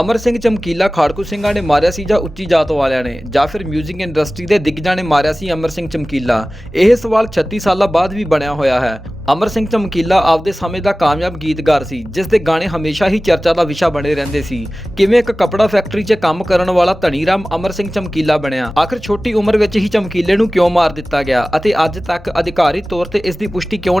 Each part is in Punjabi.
ਅਮਰ ਸਿੰਘ ਚਮਕੀਲਾ ਖਾੜਕੂ ਸਿੰਘਾਂ ਨੇ ਮਾਰਿਆ ਸੀ ਜਾਂ ਉੱਚੀ ਜਾਤ ਵਾਲਿਆਂ ਨੇ, ਜਾਂ ਫਿਰ 뮤직 ਇੰਡਸਟਰੀ ਦੇ ਦਿਗਜਾਂ ਨੇ ਮਾਰਿਆ ਸੀ ਅਮਰ ਸਿੰਘ ਚਮਕੀਲਾ। ਇਹ ਸਵਾਲ 36 ਸਾਲਾਂ ਬਾਅਦ ਵੀ ਬਣਿਆ ਹੋਇਆ ਹੈ। ਅਮਰ ਸਿੰਘ ਚਮਕੀਲਾ ਆਪਦੇ ਸਮੇਂ ਦਾ ਕਾਮਯਾਬ ਗੀਤਕਾਰ ਸੀ, ਜਿਸ ਦੇ ਗਾਣੇ ਹਮੇਸ਼ਾ ਹੀ ਚਰਚਾ ਦਾ ਵਿਸ਼ਾ ਬਣੇ ਰਹਿੰਦੇ ਸੀ। ਕਿਵੇਂ ਇੱਕ ਕਪੜਾ ਫੈਕਟਰੀ 'ਚ ਕੰਮ ਕਰਨ ਵਾਲਾ ਧਨੀਰਾਮ ਅਮਰ ਸਿੰਘ ਚਮਕੀਲਾ ਬਣਿਆ? ਆਖਰ ਛੋਟੀ ਉਮਰ ਵਿੱਚ ਹੀ ਚਮਕੀਲੇ ਨੂੰ ਕਿਉਂ ਮਾਰ ਦਿੱਤਾ ਗਿਆ? ਅਤੇ ਅੱਜ ਤੱਕ ਅਧਿਕਾਰੀ ਤੌਰ ਤੇ ਇਸ ਦੀ ਪੁਸ਼ਟੀ ਕਿਉਂ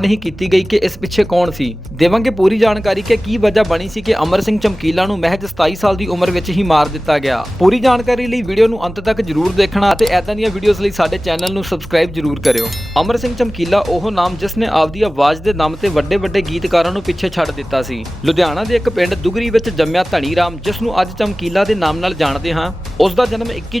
ਨਹੀਂ ਕੀਤੀ ਗਈ ਕਿ ਇਸ ਪਿੱਛੇ ਕੌਣ ਸੀ? ਦੇਵਾਂਗੇ ਪੂਰੀ ਜਾਣਕਾਰੀ ਕਿ ਕੀ ਵਜ੍ਹਾ ਬਣੀ ਸੀ ਕਿ ਅਮਰ ਸਿੰਘ ਚਮਕੀਲਾ ਨੂੰ ਮਹਿਜ 27 ਸਾਲ ਦੀ ਉਮਰ ਵਿੱਚ ਹੀ ਮਾਰ ਦਿੱਤਾ ਗਿਆ। ਪੂਰੀ ਜਾਣਕਾਰੀ ਲਈ ਵੀਡੀਓ ਨੂੰ ਅੰਤ ਤੱਕ ਜਰੂਰ ਦੇਖਣਾ ਅਤੇ ਐਦਾਂ ਦੀਆਂ ਵੀਡੀਓਜ਼ ਲਈ ਸਾਡੇ ਚੈਨਲ ਨੂੰ ਸਬਸਕ੍ਰਾਈਬ ਜਰੂਰ ਕਰਿਓ। ਅਮਰ ਸਿੰਘ ਚਮਕੀਲਾ, ਉਹ ਨਾਮ ਜਿਸ ਨੇ ਆਪਦੀ ਆਵਾਜ਼ ਦੇ ਨਾਮ ਤੇ ਵੱਡੇ ਵੱਡੇ ਗੀਤਕਾਰਾਂ ਨੂੰ ਪਿੱਛੇ ਛੱਡ ਦਿੱਤਾ ਸੀ। ਲੁਧਿਆਣਾ ਦੇ ਇੱਕ ਪਿੰਡ ਦੁਗਰੀ ਵਿੱਚ ਜੰਮਿਆ ਧਣੀ ਰਾਮ ਜਿਸ ਨੂੰ ਅੱਜ ਚਮਕੀਲਾ ਦੇ ਨਾਮ ਨਾਲ ਜਾਣਦੇ ਹਾਂ, ਉਸ ਦਾ ਜਨਮ 21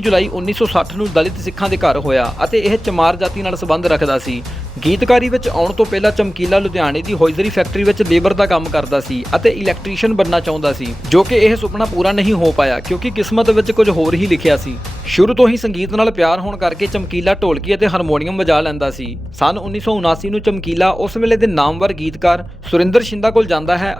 ਜੁਲਾਈ 1960 ਨੂੰ ਦਲਿਤ ਸਿੱਖਾਂ ਦੇ ਘਰ ਹੋਇਆ ਅਤੇ ਇਹ ਚਮਾਰ ਜਾਤੀ ਨਾਲ ਸੰਬੰਧ ਰੱਖਦਾ ਸੀ। ਗੀਤਕਾਰੀ ਵਿੱਚ ਆਉਣ ਤੋਂ ਪਹਿਲਾਂ ਚਮਕੀਲਾ ਲੁਧਿਆਣੇ ਦੀ ਹੋਇਜ਼ਰੀ ਫੈਕਟਰੀ ਵਿੱਚ ਲੇਬਰ ਦਾ ਕੰਮ ਕਰਦਾ ਸੀ ਅਤੇ ਇਲੈਕਟ੍ਰੀਸ਼ੀਅਨ ਬਣਨਾ ਚਾਹੁੰਦਾ ਸੀ, ਜੋ ਕਿ ਇਹ ਸੁਪਨਾ ਪੂਰਾ ਨਹੀਂ ਹੋ ਪਾਇਆ, ਕਿਉਂਕਿ ਕਿਸਮਤ ਵਿੱਚ ਕੁਝ ਹੋਰ ਹੀ ਲਿਖਿਆ ਸੀ। ਸ਼ੁਰੂ ਤੋਂ ਹੀ ਸੰਗੀਤ ਨਾਲ ਪਿਆਰ ਹੋਣ ਕਰਕੇ ਚਮਕੀਲਾ ਢੋਲਕੀ ਅਤੇ ਹਾਰਮੋਨੀਅਮ ਵਜਾ ਲੈਂਦਾ ਸੀ। ਸਨ 1979 ਨੂੰ ਚਮਕੀਲਾ ਉਸ ਵੇਲੇ ਦੇ ਨਾਮਵਰ ਗੀਤਕਾਰ ਸੁਰਿੰਦਰ ਸ਼ਿੰਦਾ ਕੋਲ ਜਾਂਦਾ ਹੈ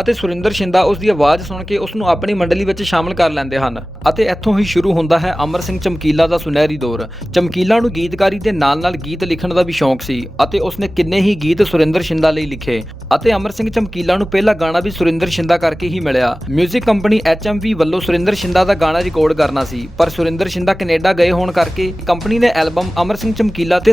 ਅਤੇ ਸੁਰਿੰਦਰ ਸ਼ਿੰਦਾ ਉਸ ਦੀ ਆਵਾਜ਼ ਸੁਣ ਕੇ ਉਸ ਨੂੰ ਆਪਣੀ ਮੰਡਲੀ ਵਿੱਚ ਸ਼ਾਮਲ ਕਰ ਲੈਂਦੇ ਹਨ ਅਤੇ ਇੱਥੋਂ ਹੀ ਸ਼ੁਰੂ ਹੁੰਦਾ ਹੈ ਅਮਰ ਸਿੰਘ ਚਮਕੀਲਾ ਦਾ ਸੁਨਹਿਰੀ ਦੌਰ। ਚਮਕੀਲਾ ਨੂੰ ਗੀਤਕਾਰੀ ਦੇ ਨਾਲ-ਨਾਲ ਗੀਤ ਲਿਖਣ ਦਾ ਵੀ ਸ਼ੌਂਕ ਸੀ ਅਤੇ ਉਸਨੇ ਕਿੰਨੇ ਹੀ ਗੀਤ ਸੁਰਿੰਦਰ ਸ਼ਿੰਦਾ ਲਈ ਲਿਖੇ ਅਤੇ ਅਮਰ ਸਿੰਘ ਚਮਕੀਲਾ ਨੂੰ ਪਹਿਲਾ ਗਾਣਾ ਵੀ ਸੁਰਿੰਦਰ ਸ਼ਿੰਦਾ ਕਰਕੇ ਹੀ ਮਿਲਿਆ। 뮤직 ਕੰਪਨੀ HMV ਵੱਲੋਂ ਸੁਰਿੰਦਰ ਸ਼ਿੰਦਾ ਦਾ ਗਾਣਾ ਰਿਕਾਰਡ ਕਰਨਾ ਸੀ, ਪਰ ਸੁਰਿੰਦਰ ਸ਼ਿੰਦਾ ਕੈਨੇਡਾ ਗਏ ਹੋਣ ਕਰਕੇ ਕੰਪਨੀ ਨੇ ਐਲਬਮ ਅਮਰ ਸਿੰਘ ਚਮਕੀਲਾ ਤੇ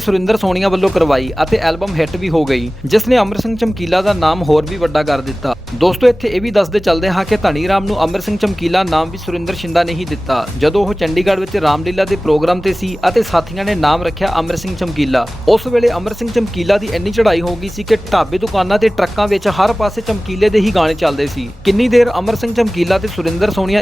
ਸੁਰਿੰਦਰ ਸੋਨੀਆ ਵੱਲੋਂ ਕਰਵਾਈ ਅਤੇ ਐਲਬਮ ਹਿੱਟ ਵੀ ਹੋ ਗਈ, ਜਿਸ ਨੇ ਅਮਰ ਸਿੰਘ ਚਮਕੀਲਾ ਦਾ ਨਾਮ ਹੋਰ ਵੀ ਵੱਡਾ ਕਰ ਦਿੱਤਾ। ਦੋਸਤੋ, ਇੱਥੇ ਇਹ ਵੀ ਦੱਸਦੇ ਚੱਲਦੇ ਹਾਂ ਕਿ ਧਨੀ ਰਾਮ ਨੂੰ ਅਮਰ ਸਿੰਘ ਚਮਕੀਲਾ ਨਾਮ ਵੀ ਸੁਰਿੰਦਰ ਸ਼ਿੰਦਾ ਨੇ ਹੀ ਦਿੱਤਾ। ਜਦੋਂ ਉਹ ਚੰਡੀਗੜ੍ਹ ਵਿੱਚ ਰਾਮਲੀਲਾ ਦੇ ਪ੍ਰੋਗਰਾਮ ਤੇ ਸੀ ਅਤੇ ਸਾਥੀਆਂ ਨੇ ਨਾਮ ਰੱਖਿਆ ਅਮਰ ਸਿੰਘ ਚਮਕੀਲਾ। ਉਸ ਵੇਲੇ ਅਮਰ ਸਿੰਘ ਚਮਕੀਲਾ ਦੀ ਇੰਨੀ ਚੜ੍ਹਾਈ ਹੋ ਗਈ ਸੀ ਕਿ ਢਾਬੇ, ਦੁਕਾਨਾਂ ਤੇ ਟਰੱਕਾਂ ਵਿੱਚ ਹਰ ਪਾਸੇ ਚਮਕੀਲੇ ਦੇ ਹੀ ਗਾਣੇ ਚੱਲਦੇ ਸੀ। ਕਿੰਨੀ ਦੇਰ ਅਮਰ ਸਿੰਘ ਚਮਕੀਲਾ ਤੇ ਸੁਰਿੰਦਰ ਸੋਨੀਆ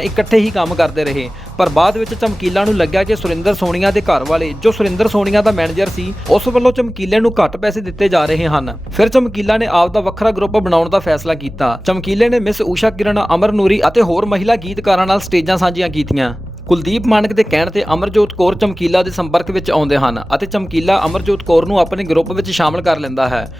ਇਕੱਠੇ ਹੀ ਕੰਮ ਕਰਦੇ ਰਹੇ, ਪਰ ਬਾਅਦ ਵਿੱਚ ਚਮਕੀਲਾ ਨੂੰ ਲੱਗਿਆ ਕਿ ਸੁਰਿੰਦਰ ਸੋਨੀਆ ਦੇ ਘਰ ਵਾਲੇ, ਜੋ ਸੁਰਿੰਦਰ ਸੋਨੀਆ ਦਾ ਮੈਨੇਜਰ ਸੀ, ਉਸ ਵੱਲੋਂ ਚਮਕੀਲੇ ਨੂੰ ਘੱਟ ਪੈਸੇ ਦਿੱਤੇ ਜਾ ਰਹੇ ਹਨ। ਫਿਰ ਚਮਕੀਲਾ ਨੇ ਆਪ ਦਾ ਵੱਖਰਾ ਗਰੁੱਪ ਬਣਾਉਣ ਦਾ ਫੈਸਲਾ ਕੀਤਾ। ਚਮਕੀਲੇ ਨੇ ਮਿਸ ਊਸ਼ਾ ਕਿਰਨ ਅਮਰ ਨੂਰੀ ਅਤੇ ਹੋਰ ਮਹਿਲਾ ਗੀਤਕਾਰਾਂ ਨਾਲ ਸਟੇਜਾਂ ਸਾਂਝੀਆਂ ਕੀਤੀਆਂ। ਕੁਲਦੀਪ ਮਾਨਕ ਦੇ ਕਹਿਣ ਤੇ ਅਮਰਜੋਤ ਕੌਰ ਚਮਕੀਲਾ ਦੇ ਸੰਪਰਕ ਵਿੱਚ ਆਉਂਦੇ ਹਨ ਅਤੇ ਚਮਕੀਲਾ ਅਮਰਜੋਤ ਕੌਰ ਨੂੰ ਆਪਣੇ ਗਰੁੱਪ ਵਿੱਚ ਸ਼ਾਮਲ ਕਰ ਲੈਂਦਾ ਹੈ।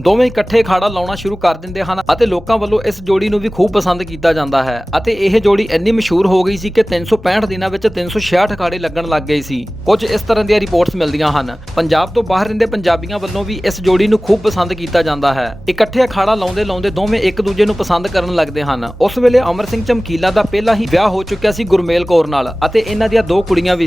ਦੋਵੇਂ ਇਕੱਠੇ ਖਾੜਾ ਲਾਉਣਾ ਸ਼ੁਰੂ ਕਰ ਦਿੰਦੇ ਹਨ ਅਤੇ ਲੋਕਾਂ ਵੱਲੋਂ ਇਸ ਜੋੜੀ ਨੂੰ ਵੀ ਖੂਬ ਪਸੰਦ ਕੀਤਾ ਜਾਂਦਾ ਹੈ ਅਤੇ ਇਹ ਜੋੜੀ ਇੰਨੀ ਮਸ਼ਹੂਰ ਹੋ ਗਈ ਸੀ ਕਿ 365 ਦਿਨਾਂ ਵਿੱਚ 366 ਖਾੜੇ ਲੱਗਣ ਲੱਗ ਗਏ ਸੀ। ਕੁਝ ਇਸ ਤਰ੍ਹਾਂ ਦੀਆਂ ਰਿਪੋਰਟਸ ਮਿਲਦੀਆਂ ਹਨ। ਪੰਜਾਬ ਤੋਂ ਬਾਹਰ ਰਹਿੰਦੇ ਪੰਜਾਬੀਆਂ ਵੱਲੋਂ ਵੀ ਇਸ ਜੋੜੀ ਨੂੰ ਖੂਬ ਪਸੰਦ ਕੀਤਾ ਜਾਂਦਾ ਹੈ। ਇਕੱਠੇ ਅਖਾੜਾ ਲਾਉਂਦੇ ਲਾਉਂਦੇ ਦੋਵੇਂ ਇੱਕ ਦੂਜੇ ਨੂੰ ਪਸੰਦ ਕਰਨ ਲੱਗਦੇ ਹਨ। ਉਸ ਵੇਲੇ ਅਮਰ ਸਿੰਘ ਚਮਕੀਲਾ ਦਾ ਪਹਿਲਾਂ ਹੀ ਵਿਆਹ ਹੋ ਚੁੱਕਿਆ ਸੀ ਗੁਰਮੇਲ ਕੌਰ ਨਾਲ ਅਤੇ ਇਹਨਾਂ ਦੀਆਂ ਦੋ ਕੁੜੀਆਂ ਵੀ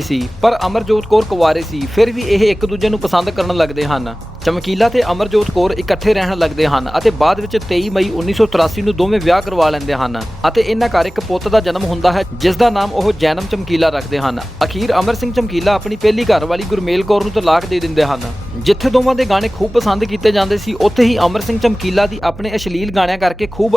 ਸੀ, ਪਰ ਅਮਰਜੋਤ ਕੌਰ ਕੁਵਾਰੇ ਸੀ, ਫਿਰ ਵੀ ਇਹ ਇੱਕ ਦੂਜੇ ਨੂੰ ਪਸੰਦ ਕਰਨ ਲੱਗਦੇ ਹਨ। ਚਮਕੀਲਾ ਤੇ ਅਮਰਜੋਤ ਕੌਰ ਇਕੱਠੇ ਰਹਿਣ ਲੱਗਦੇ ਹਨ ਅਤੇ ਬਾਅਦ ਵਿੱਚ 23 ਮਈ 1983 ਨੂੰ ਦੋਵੇਂ ਵਿਆਹ ਕਰਵਾ ਲੈਂਦੇ ਹਨ ਅਤੇ ਇਹਨਾਂ ਘਰ ਇੱਕ ਪੁੱਤ ਦਾ ਜਨਮ ਹੁੰਦਾ ਹੈ, ਜਿਸ ਦਾ ਨਾਮ ਉਹ ਜੈਨਮ ਚਮਕੀਲਾ ਰੱਖਦੇ ਹਨ। ਅਖੀਰ ਅਮਰ ਸਿੰਘ ਚਮਕੀਲਾ ਆਪਣੀ ਪਹਿਲੀ ਘਰ ਵਾਲੀ ਗੁਰਮੇਲ ਕੌਰ ਨੂੰ ਤਲਾਕ ਦੇ ਦਿੰਦੇ ਹਨ। ਜਿੱਥੇ ਦੋਵਾਂ ਦੇ ਗਾਣੇ ਖੂਬ ਪਸੰਦ ਕੀਤੇ ਜਾਂਦੇ ਸੀ, ਉੱਥੇ ਹੀ ਅਮਰ ਸਿੰਘ ਚਮਕੀਲਾ ਦੀ ਆਪਣੇ ਅਸ਼ਲੀਲ ਗਾਣਿਆਂ ਕਰਕੇ ਖੂਬ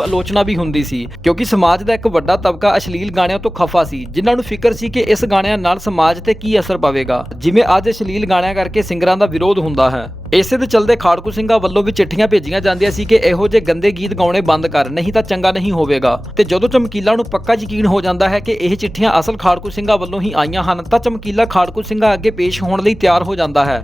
ਆਲੋਚਨਾ ਵੀ ਹੁੰਦੀ ਸੀ, ਕਿਉਂਕਿ ਸਮਾਜ ਦਾ ਇੱਕ ਵੱਡਾ ਤਬਕਾ ਅਸ਼ਲੀਲ ਗਾਣਿਆਂ ਤੋਂ ਖਫਾ ਸੀ, ਜਿਨ੍ਹਾਂ ਨੂੰ ਫਿਕਰ ਸੀ ਕਿ ਇਸ ਗਾਣਿਆਂ ਨਾਲ ਸਮਾਜ ਤੇ ਕੀ ਅਸਰ ਪਵੇਗਾ? ਜਿਵੇਂ ਅੱਜ ਅਸ਼ਲੀਲ ਗਾਣਿਆਂ ਕਰਕੇ ਸਿੰਗਰਾਂ ਦਾ ਵਿਰੋਧ ਹੁੰਦਾ ਹੈ। ਇਸੇ ਦੇ ਚਲਦੇ ਖਾੜਕੂ ਸਿੰਘਾਂ ਵੱਲੋਂ ਵੀ ਚਿੱਠੀਆਂ ਭੇਜੀਆਂ ਜਾਂਦੀਆਂ ਸੀ ਕਿ ਇਹੋ ਜਿਹੇ ਗੰਦੇ ਗੀਤ ਗਾਉਣੇ ਬੰਦ ਕਰ, ਨਹੀਂ ਤਾਂ ਚੰਗਾ ਨਹੀਂ ਹੋਵੇਗਾ। ਤੇ ਜਦੋਂ ਚਮਕੀਲਾ ਨੂੰ ਪੱਕਾ ਯਕੀਨ ਹੋ ਜਾਂਦਾ ਹੈ ਕਿ ਇਹ ਚਿੱਠੀਆਂ ਅਸਲ ਖਾੜਕੂ ਸਿੰਘਾਂ ਵੱਲੋਂ ਹੀ ਆਈਆਂ ਹਨ, ਤਾਂ ਚਮਕੀਲਾ ਖਾੜਕੂ ਸਿੰਘਾਂ ਅੱਗੇ ਪੇਸ਼ ਹੋਣ ਲਈ ਤਿਆਰ ਹੋ ਜਾਂਦਾ ਹੈ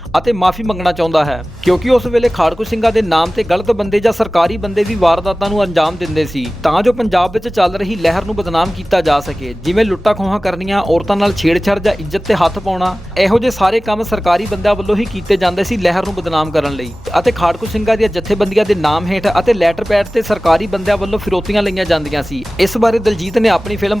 ਅਤੇ ਮਾਫੀ ਮੰਗਣਾ ਚਾਹੁੰਦਾ ਹੈ। ਕਿਉਂਕਿ ਉਸ ਵੇਲੇ ਖਾੜਕੂ ਸਿੰਘਾਂ ਦੇ ਨਾਮ ਤੇ ਗਲਤ ਬੰਦੇ ਜਾਂ ਸਰਕਾਰੀ ਬੰਦੇ ਵੀ ਵਾਰਦਾਤਾਂ ਨੂੰ ਅੰਜਾਮ ਦਿੰਦੇ ਸੀ। ਤਾਂ ਜੋ ਪੰਜਾਬ ਵਿੱਚ ਚੱਲ ਰਹੀ ਲਹਿਰ ਨੂੰ ਬਦਨਾਮ ਕੀਤਾ ਜਾ ਸਕੇ, ਜਿਵੇਂ ਲੁੱਟਾਂ ਖੋਹਾਂ ਕਰਨੀਆਂ, ਔਰਤਾਂ ਨਾਲ ਛੇੜਛਾੜ ਜਾਂ ਇੱਜ਼ਤ ਤੇ ਹੱਥ ਪਾਉਣਾ, ਇਹੋ ਜਿਹੇ ਸਾਰੇ ਕੰਮ ਸਰਕਾਰੀ ਬੰਦਿਆਂ ਵੱਲੋਂ ਹੀ ਕੀਤੇ ਜਾਂਦੇ ਸੀ, ਲਹਿਰ ਨੂੰ ਬਦਨਾਮ ਕਰਨ ਲਈ ਅਤੇ ਖਾੜਕੂ ਸਿੰਘਾਂ ਦੀਆਂ ਜਥੇਬੰਦੀਆਂ ਦੇ ਨਾਮ ਹੇਠ ਅਤੇ ਲੈਟਰ ਪੈਡ ਤੇ ਸਰਕਾਰੀ ਬੰਦਿਆਂ ਵੱਲੋਂ ਫਿਰੌਤੀਆਂ ਲਈਆਂ ਜਾਂਦੀਆਂ ਸੀ। ਇਸ ਬਾਰੇ ਦਲਜੀਤ ਨੇ ਆਪਣੀ ਫਿਲਮ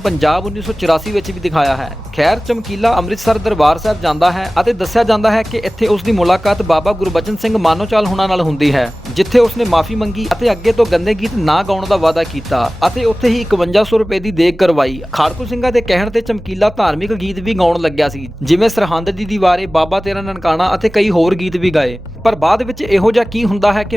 ਪੰਜਾਬ 1984 ਵਿੱਚ ਵੀ ਦਿਖਾਇਆ ਹੈ। ਖੈਰ, ਚਮਕੀਲਾ ਅੰਮ੍ਰਿਤਸਰ ਦਰਬਾਰ ਸਾਹਿਬ ਜਾਂਦਾ ਹੈ ਅਤੇ ਦੱਸਿਆ ਜਾਂਦਾ ਹੈ ਕਿ ਇੱਥੇ ਉਸ ਦੀ ਮੁਲਾਕਾਤ ਬਾਬਾ ਗੁਰਬਚਨ ਸਿੰਘ ਮਾਨੋਚਾਲ ਹੁਣਾਂ ਨਾਲ ਹੁੰਦੀ ਹੈ, ਜਿੱਥੇ ਉਸਨੇ ਮਾਫੀ ਮੰਗੀ ਅਤੇ ਅੱਗੇ ਤੋਂ ਗੰਦੇ ਗੀਤ ਨਾ ਗਾਉਣ ਦਾ ਵਾਅਦਾ ਕੀਤਾ ਅਤੇ ਉੱਥੇ ਹੀ 5100 ਰੁਪਏ ਦੀ ਦੇਗ ਕਰਵਾਈ। ਖਾੜਕੂ ਸਿੰਘਾਂ ਦੇ ਕਹਿਣ ਤੇ ਚਮਕੀਲਾ ਧਾਰਮਿਕ ਗੀਤ ਵੀ ਗਾਉਣ ਲੱਗਿਆ ਸੀ, ਜਿਵੇਂ ਸਰਹੰਦ ਦੀ ਦੀਵਾਰੇ ਬਾਬਾ ਤੇਰਾ ਨਨਕਾਣਾ ਅਤੇ ਕਈ ਹੋਰ ਗੀਤ ਵੀ ਗਾਏ। ਪਰ ਬਾਅਦ ਵਿੱਚ ਇਹੋ ਜਿਹਾ ਕੀ ਹੁੰਦਾ ਹੈ ਕਿ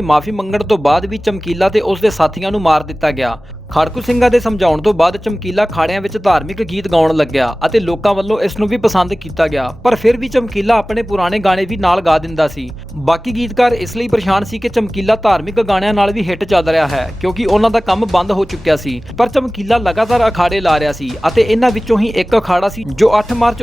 ਮਾਫੀ ਮੰਗਣ ਤੋਂ ਬਾਅਦ ਵੀ ਚਮਕੀਲਾ ਤੇ ਉਸ ਦੇ ਸਾਥੀਆਂ ਨੂੰ ਮਾਰ ਦਿੱਤਾ ਗਿਆ। ਖਾੜਕੂ ਸਿੰਘਾਂ ਦੇ ਸਮਝਾਉਣ ਤੋਂ ਬਾਅਦ ਚਮਕੀਲਾ ਖਾੜਿਆਂ ਵਿੱਚ ਧਾਰਮਿਕ ਗੀਤ ਗਾਉਣ ਲੱਗਿਆ ਅਤੇ ਲੋਕਾਂ ਵੱਲੋਂ ਇਸ ਨੂੰ ਵੀ ਪਸੰਦ ਕੀਤਾ ਗਿਆ। ਪਰ ਫਿਰ ਵੀ ਚਮਕੀਲਾ ਆਪਣੇ ਪੁਰਾਣੇ ਗਾਣੇ ਵੀ ਨਾਲ ਗਾ ਦਿੰਦਾ ਸੀ। ਬਾਕੀ ਗੀਤਕਾਰ ਇਸ ਲਈ ਪਰੇਸ਼ਾਨ ਸੀ ਕਿ ਚਮਕੀਲਾ ਧਾਰਮਿਕ ਗਾਣਿਆਂ ਨਾਲ ਵੀ ਹਿੱਟ ਚੱਲ ਰਿਹਾ ਹੈ, ਕਿਉਂਕਿ ਉਹਨਾਂ ਦਾ ਕੰਮ ਬੰਦ ਹੋ ਚੁੱਕਿਆ ਸੀ। ਪਰ ਚਮਕੀਲਾ ਲਗਾਤਾਰ ਅਖਾੜੇ ਲਾ ਰਿਹਾ ਸੀ ਅਤੇ ਇਹਨਾਂ ਵਿੱਚੋਂ ਹੀ ਇੱਕ ਅਖਾੜਾ ਸੀ ਜੋ 8 ਮਾਰਚ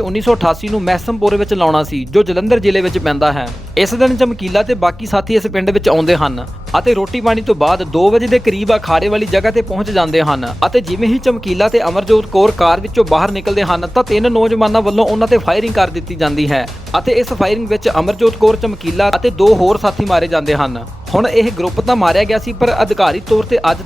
1988 ਨੂੰ ਮਹਿਸਮਪੁਰ ਵਿੱਚ ਲਾਉਣਾ ਸੀ, ਜੋ ਜਲੰਧਰ ਜ਼ਿਲ੍ਹੇ ਵਿੱਚ ਪੈਂਦਾ ਹੈ। ਇਸ ਦਿਨ ਚਮਕੀਲਾ ਤੇ ਬਾਕੀ ਸਾਥੀ ਇਸ ਪਿੰਡ ਵਿੱਚ ਆਉਂਦੇ ਹਨ। ਅਤੇ ਰੋਟੀ ਪਾਣੀ ਤੋਂ ਬਾਅਦ 2 ਵਜੇ ਦੇ ਕਰੀਬ ਅਖਾੜੇ ਵਾਲੀ ਜਗ੍ਹਾ ਤੇ ਪਹੁੰਚ ਜਾਂਦੇ ਹਨ। ਅਤੇ ਜਿਵੇਂ ਹੀ ਚਮਕੀਲਾ ਤੇ ਅਮਰਜੋਤ ਕੌਰ ਕਾਰ ਵਿੱਚੋਂ ਬਾਹਰ ਨਿਕਲਦੇ ਹਨ, ਤਾਂ ਤਿੰਨ ਨੌਜਵਾਨਾਂ ਵੱਲੋਂ ਉਹਨਾਂ ਤੇ ਫਾਇਰਿੰਗ ਕਰ ਦਿੱਤੀ ਜਾਂਦੀ ਹੈ। ਅਤੇ ਇਸ ਫਾਇਰਿੰਗ ਵਿੱਚ ਅਮਰਜੋਤ ਕੌਰ, ਚਮਕੀਲਾ ਅਤੇ ਦੋ ਹੋਰ ਸਾਥੀ ਮਾਰੇ ਜਾਂਦੇ ਹਨ। ਹੁਣ ਇਹ ਗਰੁੱਪ ਤਾਂ ਮਾਰਿਆ ਗਿਆ ਸੀ, ਪਰ ਅਧਿਕਾਰੀ ਤੌਰ ਤੇ ਅੱਜ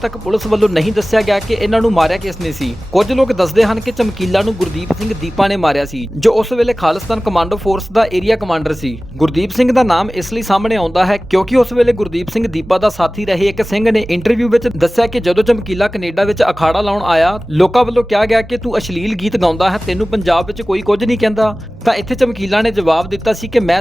ਤੱਕ ਪੁਲਿਸ ਵੱਲੋਂ ਨਹੀਂ ਦੱਸਿਆ ਗਿਆ ਕਿ ਇਹਨਾਂ ਨੂੰ ਮਾਰਿਆ ਕਿਸ ਨੇ ਸੀ। ਕੁਝ ਲੋਕ ਦੱਸਦੇ ਹਨ ਕਿ ਚਮਕੀਲਾ ਨੂੰ ਗੁਰਦੀਪ ਸਿੰਘ ਦੀਪਾ ਨੇ ਮਾਰਿਆ ਸੀ, ਜੋ ਉਸ ਵੇਲੇ ਖਾਲਿਸਤਾਨ ਕਮਾਂਡੋ ਫੋਰਸ ਦਾ ਏਰੀਆ ਕਮਾਂਡਰ ਸੀ। ਗੁਰਦੀਪ ਸਿੰਘ ਦਾ ਨਾਮ ਇਸ ਲਈ ਸਾਹਮਣੇ ਆਉਂਦਾ ਹੈ ਕਿਉਂਕਿ ਉਸ ਵੇਲੇ ਗੁਰਦੀਪ ਸਿੰਘ ਦੀਪਾ ਦਾ ਸਾਥੀ ਰਹੇ ਇੱਕ ਸਿੰਘ ਨੇ ਇੰਟਰਵਿਊ ਵਿੱਚ ਦੱਸਿਆ ਕਿ ਜਦੋਂ ਚਮਕੀਲਾ ਕੈਨੇਡਾ ਵਿੱਚ ਅਖਾੜਾ ਲਾਉਣ ਆਇਆ, ਲੋਕਾਂ ਵੱਲੋਂ ਕਿਹਾ ਗਿਆ ਕਿ ਤੂੰ ਅਸ਼ਲੀਲ ਗੀਤ ਗਾਉਂਦਾ ਹੈ, ਤੈਨੂੰ ਪੰਜਾਬ ਵਿੱਚ ਕੋਈ ਕੁਝ ਨਹੀਂ ਕਹਿੰਦਾ। ਤਾਂ ਇੱਥੇ ਚਮਕੀਲਾ ਨੇ ਜਵਾਬ ਦਿੱਤਾ ਸੀ ਕਿ ਮੈਂ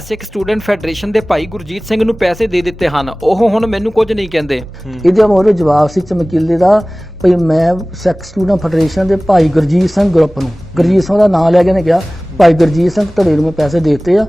ਸਿੱਖ ਸਟੂਡੈਂਟ ਫੈਡਰੇਸ਼ਨ ਦੇ ਭਾਈ ਗੁਰਜੀਤ ਸਿੰਘ ਨੂੰ ਪੈਸੇ ਦੇ ਦਿੱਤੇ ਹਨ, ਉਹ ਹੁਣ ਮੈਨੂੰ ਕੁਝ ਨਹੀਂ ਕਹਿੰਦੇ। ਇਹਦੇ ਮੋਰੇ ਜਵਾਬ ਸੀ ਚਮਕੀਲੇ ਦਾ ਭਈ ਮੈਂ ਸੈਕਸ ਸਟੂਡੈਂਟ ਫੈਡਰੇਸ਼ਨ ਦੇ ਭਾਈ ਗੁਰਜੀਤ ਸਿੰਘ ਗਰੁੱਪ ਨੂੰ ਗੁਰਜੀਤ ਸਿੰਘ ਦਾ ਨਾਮ ਲੈ ਕੇ ਨੇ ਕਿਹਾ ਭਾਈ ਗੁਰਜੀਤ ਸਿੰਘ ਤੁਹਾਡੇ ਨੂੰ ਮੈਂ ਪੈਸੇ ਦਿੱਤੇ ਆ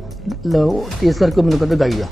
ਇਸ ਕਰਕੇ ਮੈਨੂੰ ਕਹਿੰਦੇ ਗਾਈ ਆ।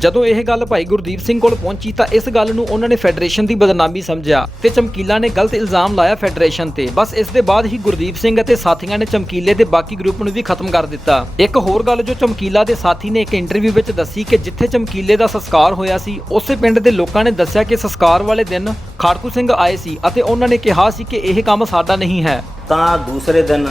ਜਦੋਂ ਇਹ ਗੱਲ ਭਾਈ ਗੁਰਦੀਪ ਸਿੰਘ ਕੋਲ ਪਹੁੰਚੀ ਤਾਂ ਇਸ ਗੱਲ ਨੂੰ ਉਹਨਾਂ ਨੇ ਫੈਡਰੇਸ਼ਨ ਦੀ ਬਦਨਾਮੀ ਸਮਝਿਆ ਤੇ ਚਮਕੀਲਾ ਨੇ ਗਲਤ ਇਲਜ਼ਾਮ ਲਾਇਆ ਫੈਡਰੇਸ਼ਨ ਤੇ। ਬਸ ਇਸ ਦੇ ਬਾਅਦ ਹੀ ਗੁਰਦੀਪ ਸਿੰਘ ਅਤੇ ਸਾਥੀਆਂ ਨੇ ਚਮਕੀਲੇ ਦੇ ਬਾਕੀ ਗਰੁੱਪ ਨੂੰ ਵੀ ਖਤਮ ਕਰ ਦਿੱਤਾ। ਇੱਕ ਹੋਰ ਗੱਲ ਜੋ ਚਮਕੀਲਾ ਦੇ ਸਾਥੀ ਨੇ ਇੱਕ ਇੰਟਰਵਿਊ ਵਿੱਚ ਦੱਸੀ ਕਿ ਜਿੱਥੇ ਚਮਕੀਲੇ ਦਾ ਸੰਸਕਾਰ ਹੋਇਆ ਸੀ ਉਸੇ ਪਿੰਡ ਦੇ ਲੋਕਾਂ ਨੇ ਦੱਸਿਆ ਕਿ ਸੰਸਕਾਰ ਵਾਲੇ ਦਿਨ ਖਾੜਕੂ ਸਿੰਘ ਆਏ ਸੀ ਅਤੇ ਉਹਨਾਂ ਨੇ ਕਿਹਾ ਸੀ ਕਿ ਇਹ ਕੰਮ ਸਾਡਾ ਨਹੀਂ ਹੈ ਤਾਂ ਦੂਸਰੇ ਦਿਨ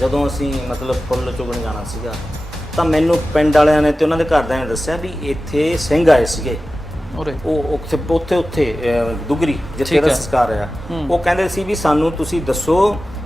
ਜਦੋਂ ਅਸੀਂ ਮਤਲਬ ਫੁੱਲ ਚੁਗਣ ਜਾਣਾ ਸੀਗਾ ਤਾਂ ਮੈਨੂੰ ਪਿੰਡ ਵਾਲਿਆਂ ਨੇ ਤੇ ਉਹਨਾਂ ਦੇ ਘਰਦਿਆਂ ਨੇ ਦੱਸਿਆ ਵੀ ਇੱਥੇ ਸਿੰਘ ਆਏ ਸੀਗੇ ਉਰੇ ਉਹ ਉੱਥੇ ਉੱਥੇ ਉੱਥੇ ਅਹ, ਦੁਗਰੀ ਜਿੱਥੇ ਠੀਕ ਦਾ ਹੈ। ਸੰਸਕਾਰ ਆ। ਉਹ ਕਹਿੰਦੇ ਸੀ ਵੀ ਸਾਨੂੰ ਤੁਸੀਂ ਦੱਸੋ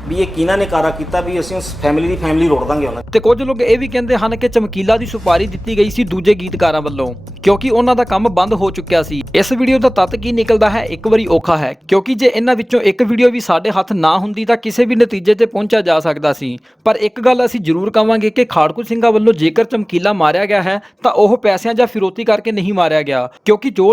ਵੀ ਇਹ ਕਿਹਨਾਂ ਨੇ ਕਾਰਾ ਕੀਤਾ ਵੀ ਅਸੀਂ ਉਸ ਫੈਮਿਲੀ ਦੀ ਫੈਮਿਲੀ ਰੋੜ ਦਾਂਗੇ ਉਹਨਾਂ ਤੇ ਕੁਝ ਲੋਕ ਇਹ ਵੀ ਕਹਿੰਦੇ ਹਨ ਕਿ ਚਮਕੀਲਾ ਦੀ ਸੁਪਾਰੀ ਦਿੱਤੀ ਗਈ ਸੀ ਦੂਜੇ ਗੀਤਕਾਰਾਂ ਵੱਲੋਂ, ਕਿਉਂਕਿ ਉਹਨਾਂ ਦਾ ਕੰਮ ਬੰਦ ਹੋ ਚੁੱਕਿਆ ਸੀ। ਇਸ ਵੀਡੀਓ ਦਾ ਤੱਤ ਕੀ ਨਿਕਲਦਾ ਹੈ, ਇੱਕ ਵਾਰੀ ਔਖਾ ਹੈ, ਕਿਉਂਕਿ ਜੇ ਇਹਨਾਂ ਵਿੱਚੋਂ ਇੱਕ ਵੀਡੀਓ ਵੀ ਸਾਡੇ ਹੱਥ ਨਾ ਹੁੰਦੀ ਤਾਂ ਕਿਸੇ ਵੀ ਨਤੀਜੇ ਤੇ ਪਹੁੰਚਿਆ ਜਾ ਸਕਦਾ ਸੀ। ਪਰ ਇੱਕ ਗੱਲ ਅਸੀਂ ਜ਼ਰੂਰ ਕਵਾਂਗੇ ਕਿ ਖਾੜਕੂ ਸਿੰਘਾਂ ਵੱਲੋਂ ਜੇਕਰ ਚਮਕੀਲਾ ਮਾਰਿਆ ਗਿਆ ਹੈ, ਤਾਂ ਉਹ ਪੈਸਿਆਂ ਜਾਂ ਫਿਰੋਤੀ ਕਰਕੇ ਨਹੀਂ ਮਾਰਿਆ ਗਿਆ, ਕਿਉਂਕਿ ਜੋ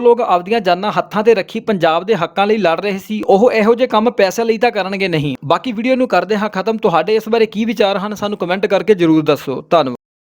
ਲੋਕ ਆਪਦੀਆਂ ਜਾਨਾਂ ਹੱਥਾਂ ਤੇ ਰੱਖੀ ਪੰਜਾਬ ਦੇ ਹੱਕਾਂ ਲਈ ਲੜ ਰਹੇ ਸੀ, ਉਹ ਇਹੋ ਜਿਹੇ ਕੰਮ ਪੈਸੇ ਲਈ ਤਾਂ ਕਰਨਗੇ ਨਹੀਂ। ਬਾਕੀ ਵੀਡੀਓ ਨੂੰ ਕਰਦੇ ਹਾਂ ਖਤਮ। ਤੁਹਾਡੇ ਇਸ ਬਾਰੇ ਕੀ ਵਿਚਾਰ ਹਨ ਸਾਨੂੰ ਕਮੈਂਟ ਕਰਕੇ ਜ਼ਰੂਰ ਦੱਸੋ। ਧੰਨਵਾਦ।